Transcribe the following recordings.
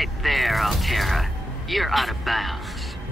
right there, Altera. You're out of bounds.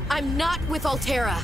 I'm not with Altera.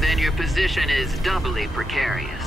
Then your position is doubly precarious.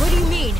What do you mean?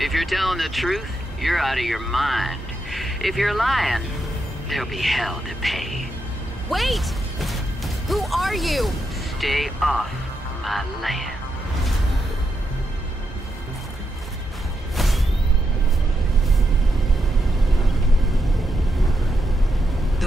If you're telling the truth, you're out of your mind. If you're lying, there'll be hell to pay. Wait! Who are you? Stay off my land.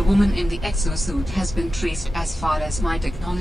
The woman in the exosuit has been traced as far as my technology.